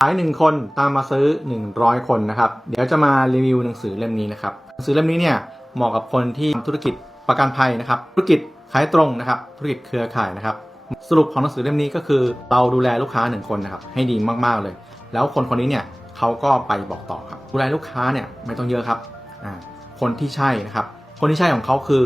ขายหนึ่งคนตามมาซื้อ 100 คนนะครับ เดี๋ยวจะมารีวิวหนังสือเล่มนี้นะครับหนังสือเล่มนี้เนี่ยเหมาะกับคนที่ทำธุรกิจประกันภัยนะครับ ธุรกิจขายตรงนะครับ ธุรกิจเครือข่ายนะครับ สรุปของหนังสือเล่มนี้ก็คือ เราดูแลลูกค้าหนึ่งคนนะครับให้ดีมากๆเลย แล้วคนคนนี้เนี่ยเขาก็ไปบอกต่อครับดูแลลูกค้าเนี่ยไม่ต้องเยอะครับอ่าคนที่ใช่นะครับ คนที่ใช่ของเขาคือ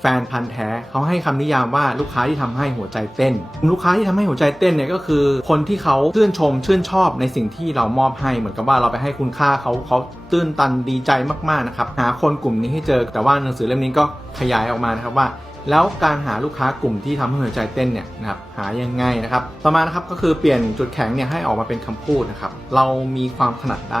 แฟนพันธ์แท้เขาให้คำนิยามว่าลูกค้าที่ทำให้หัวใจเต้น ลูกค้าที่ทำให้หัวใจเต้นเนี่ยก็คือคนที่เขาชื่นชมชื่นชอบในสิ่งที่เรามอบให้เหมือนกับว่าเราไปให้คุณค่าเขาเขาตื้นตันดีใจมากๆนะครับหาคนกลุ่มนี้ให้เจอแต่ว่าหนังสือเล่มนี้ก็ขยายออกมานะครับว่า แล้วการหาลูกค้ากลุ่มที่ทำให้หัวใจเต้นเนี่ยนะครับหายังไงนะครับต่อมานะครับก็คือเปลี่ยนจุดแข็งเนี่ยให้ออกมาเป็นคำพูดนะครับเรามีความถนัดด้า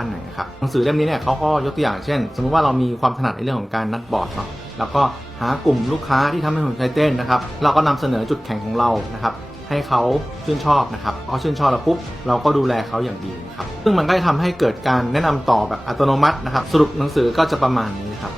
นไหนนะครับหนังสือเล่มนี้เนี่ยเขาก็ยกตัวอย่างเช่น สมมติว่าเรามีความถนัดในเรื่องของการนัดบอร์ดเนาะแล้วก็หากลุ่มลูกค้าที่ทำให้หัวใจเต้นนะครับเราก็นำเสนอจุดแข็งของเรานะครับให้เขาชื่นชอบนะครับพอชื่นชอบแล้วปุ๊บเราก็ดูแลเขาอย่างดีนะครับซึ่งมันก็จะทำให้เกิดการแนะนำต่อแบบอัตโนมัตินะครับ สรุปหนังสือก็จะประมาณนี้นะครับ